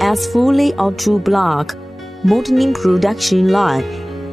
as fully auto block molding production line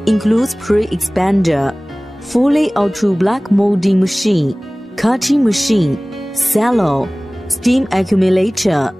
includes pre-expander, fully auto block molding machine, cutting machine, cello, steam accumulator,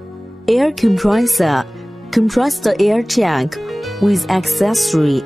air compressor, compressed air tank with accessory,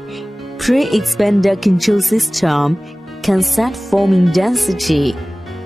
pre-expander control system can set forming density,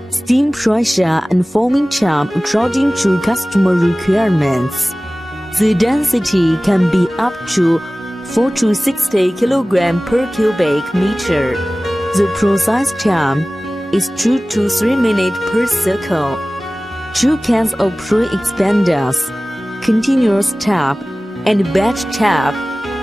steam pressure and forming temp according to customer requirements. The density can be up to 4 to 60 kg per cubic meter. The process time is 2 to 3 minutes per circle. Two kinds of pre-expanders, continuous tap and batch tap.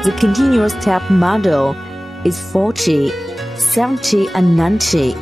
The continuous tap model is 40, 70 and 90.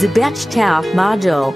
The batch tap model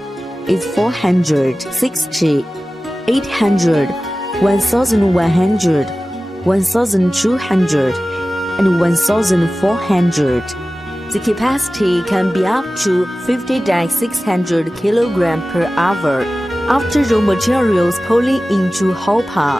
is 460, 800, 1100, 1200, and 1400. The capacity can be up to 50 600 kg per hour. After raw materials pulling into hopper,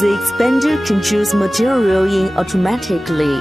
the expander controls material in automatically.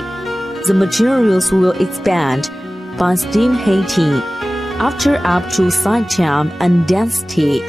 The materials will expand by steam heating. After up to side time and density,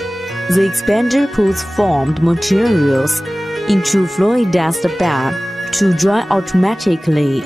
the expander puts formed materials into fluidized bed to dry automatically.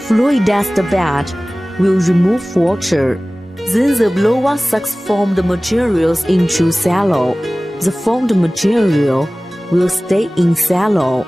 Fluid dust bed will remove water. Then the blower sucks formed materials into cello. The formed material will stay in cello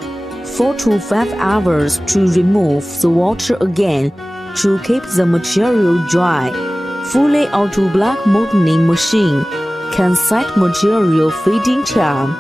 4 to 5 hours to remove the water again to keep the material dry. Fully auto block molding machine can set material feeding time,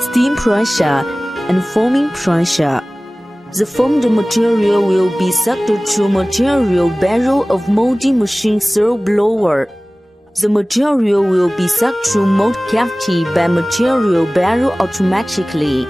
steam pressure, and forming pressure. The formed material will be sucked to material barrel of molding machine through blower. The material will be sucked to mold cavity by material barrel automatically.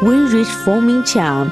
When reach forming time,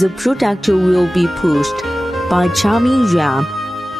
the product will be pushed by charming ramp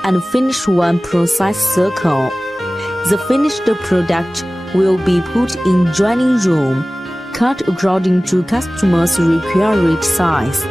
and finish one precise circle. The finished product will be put in drying room, cut according to customer's required size.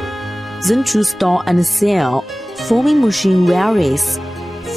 Then to store and sell, forming machine varies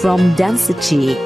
from density.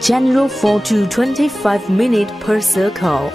General 4 to 25 minutes per circle.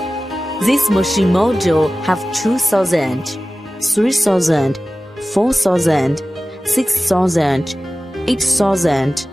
This machine model have 2000, 3000, 4000, 6000, 8000.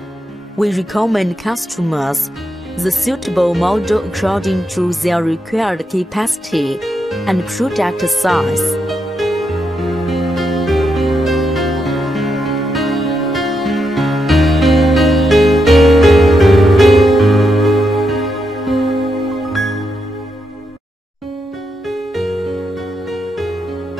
We recommend customers the suitable model according to their required capacity and product size.